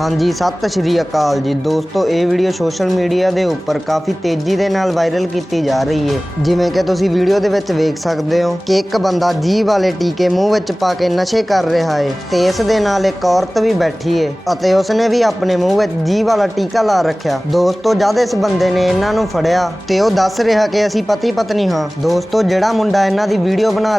ਹਾਂਜੀ, ਸਤਿ ਸ਼੍ਰੀ ਅਕਾਲ ਜੀ। ਦੋਸਤੋ, ਇਹ ਵੀਡੀਓ ਸੋਸ਼ਲ ਮੀਡੀਆ ਦੇ ਉੱਪਰ ਕਾਫੀ ਤੇਜ਼ੀ ਦੇ ਨਾਲ ਵਾਇਰਲ ਕੀਤੀ ਜਾ ਰਹੀ ਹੈ। ਜਿਵੇਂ ਕਿ ਤੁਸੀਂ ਵੀਡੀਓ ਦੇ ਵਿੱਚ ਵੇਖ ਸਕਦੇ ਹੋ ਕਿ ਇੱਕ ਬੰਦਾ ਜੀਭ ਵਾਲੇ ਟੀਕੇ ਮੂੰਹ ਵਿੱਚ ਪਾ ਕੇ ਨਸ਼ੇ ਕਰ ਰਿਹਾ ਹੈ ਤੇ ਇਸ ਦੇ ਨਾਲ ਇੱਕ ਔਰਤ ਵੀ ਬੈਠੀ ਹੈ ਅਤੇ ਉਸਨੇ ਵੀ ਆਪਣੇ ਮੂੰਹ ਵਿੱਚ ਜੀਭ ਵਾਲਾ ਟੀਕਾ ਲਾ ਰੱਖਿਆ। ਦੋਸਤੋ, ਜਦ ਇਸ ਬੰਦੇ ਨੇ ਇਹਨਾਂ ਨੂੰ ਫੜਿਆ ਤੇ ਉਹ ਦੱਸ ਰਿਹਾ ਕਿ ਅਸੀਂ ਪਤੀ ਪਤਨੀ ਹਾਂ। ਦੋਸਤੋ, ਜਿਹੜਾ ਮੁੰਡਾ ਇਹਨਾਂ ਦੀ ਵੀਡੀਓ ਬਣਾ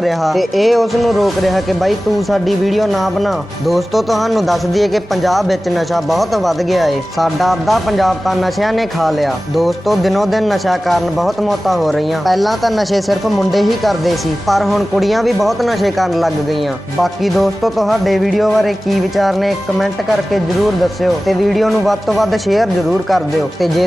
ਰਿਹਾ ਤੇ ਇਹ ਉਸ ਨੂੰ ਰੋਕ ਰਿਹਾ ਕਿ ਬਾਈ ਤੂੰ ਸਾਡੀ ਵੀਡੀਓ ਨਾ ਬਣਾ। ਦੋਸਤੋ, ਤੁਹਾਨੂੰ ਦੱਸ ਦਈਏ ਕਿ ਪੰਜਾਬ ਵਿੱਚ ਨਸ਼ਾ ਬਹੁਤ ਵੱਧ ਗਿਆ ਏ। ਸਾਡਾ ਅੱਧਾ ਪੰਜਾਬ ਤਾਂ ਨਸ਼ਿਆਂ ਨੇ ਖਾ ਲਿਆ। ਦੋਸਤੋ, ਦਿਨੋ ਦਿਨ ਨਸ਼ਾ ਕਾਰਨ ਬਹੁਤ ਮੌਤਾਂ ਹੋ ਰਹੀਆਂ। ਪਹਿਲਾਂ ਤਾਂ ਨਸ਼ੇ ਸਿਰਫ ਮੁੰਡੇ ਹੀ ਕਰਦੇ ਸੀ, ਪਰ ਹੁਣ ਕੁੜੀਆਂ ਵੀ ਬਹੁਤ ਨਸ਼ੇ ਕਰਨ ਲੱਗ ਗਈਆਂ। ਬਾਕੀ ਦੋਸਤੋ, ਤੁਹਾਡੇ ਵੀਡੀਓ ਬਾਰੇ ਕੀ ਵਿਚਾਰ ਨੇ, ਕਮੈਂਟ ਕਰਕੇ ਜਰੂਰ ਦੱਸਿਓ ਤੇ ਵੀਡੀਓ ਨੂੰ ਵੱਧ ਤੋਂ ਵੱਧ ਸ਼ੇਅਰ ਜਰੂਰ ਕਰ ਦਿਓ। ਤੇ ਜੇ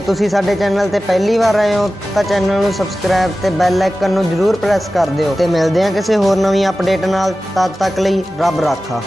ਤੁਸੀਂ ਸਾਡੇ ਚੈਨਲ ਤੇ ਪਹਿਲੀ ਵਾਰ ਆਏ ਹੋ, ਤਾਂ ਚੈਨਲ ਨੂੰ ਸਬਸਕ੍ਰਾਈਬ ਤੇ ਬੈਲ ਆਈਕਨ ਨੂੰ ਜਰੂਰ ਪ੍ਰੈਸ ਕਰ ਦਿਓ। ਤੇ ਮਿਲਦੇ ਹਾਂ ਕਿਸੇ ਹੋਰ ਨਵੀਂ ਅਪਡੇਟ ਨਾਲ। ਤਦ ਤੱਕ ਲਈ ਰੱਬ ਰਾਖਾ।